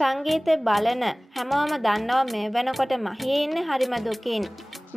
සංගීතය බලන හැමෝම දන්නවා මේ වෙනකොට මහී ඉන්නේ හරිම දුකින්.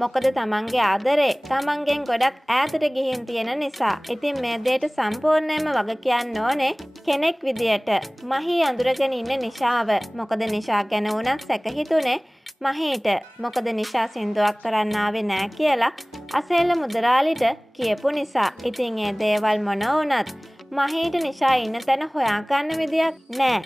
මොකද තමන්ගේ ආදරේ තමන්ගෙන් ගොඩක් ඈතට ගිහින් තියෙන නිසා. ඉතින් මේ දේට සම්පූර්ණයෙන්ම වග කියන්න ඕනේ කෙනෙක් විදියට. මහී අඳුරගෙන ඉන්න නිෂාව. මොකද නිෂා ගැන වුණත් සැක හිතුනේ මහීට. මොකද නිෂා සින්දුවක් කරන්න ආවේ නෑ කියලා අසේල මුදරාලිට කියපු නිසා. ඉතින් ඒ දේවල් මොන වුණත් මහීට නිෂා ඉන්න තැන හොයාගන්න විදියක් නෑ.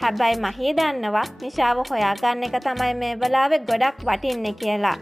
හැබැයි මහී දන්නවා නිෂාව හොයාගන්න එක තමයි මේ වෙලාවේ ගොඩක් වටින්නේ කියලා.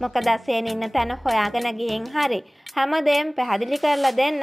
මොකද අසේන ඉන්න තැන හොයාගෙන ගිහින් හරි හැමදේම පැහැදිලි කරලා දෙන්න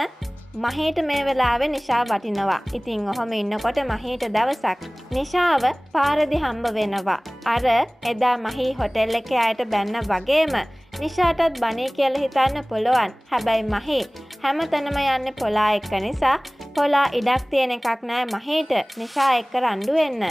මහීට මේ වෙලාවේ නිෂා වටිනවා. ඉතින් ඔහොම ඉන්නකොට මහීට දවසක් නිෂාව පාරදි හම්බ වෙනවා. අර එදා මහී හොටෙල් එකේ අයට බැන්න වගේම නිෂාටත් බනේ කියලා හිතන්න පුළුවන්. හැබැයි මහී හැම තැනම යන්නේ පොලා එක්ක නිසා පොලා ඉඩක් තියෙන එකක් නෑ මහීට නිෂා එක්ක රණ්ඩු වෙන්න.